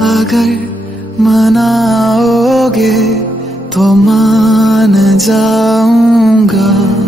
अगर मनाओगे तो मान जाऊँगा।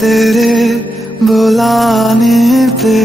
तेरे बुलाने पे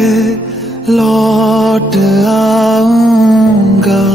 लौट आऊँगा।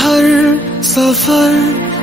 हर सफ़र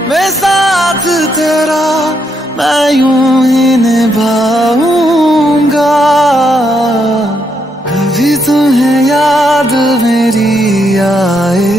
में साथ तेरा मैं यूँ ही निभाऊँगा। कभी तुम्हें याद मेरी आए,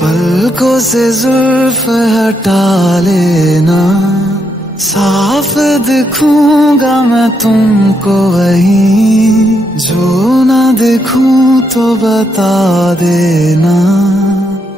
पलकों से जुल्फ हटा लेना। साफ़ दिखूँगा मैं तुमको वही। जो ना दिखूं तो बता देना।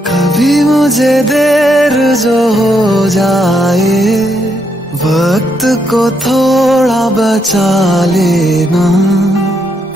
कभी मुझे देर जो हो जाए, वक्त को थोड़ा बचा लेना।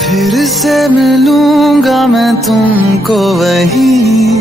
फिर से मिलूँगा मैं तुमको वही।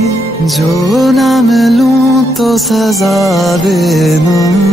जो ना मिलूं तो सजा देना।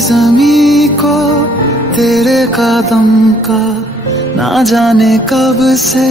जमी को तेरे कदम का ना जाने कब से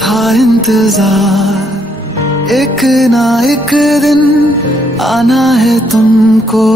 था इंतज़ार। एक ना एक दिन आना है तुमको,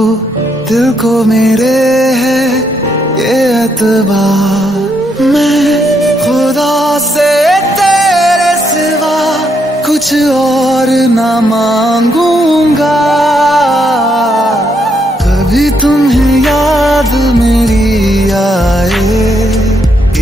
दिल को मेरे है ये एतबार। मैं खुदा से तेरे सिवा कुछ और ना मांगूँगा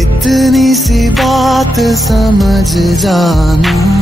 इतनी सी बात समझ जाना।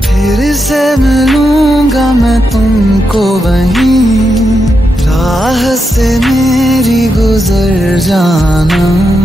फिर से मिलूँगा मैं तुमको वहीं। राह से मेरी गुजर जाना।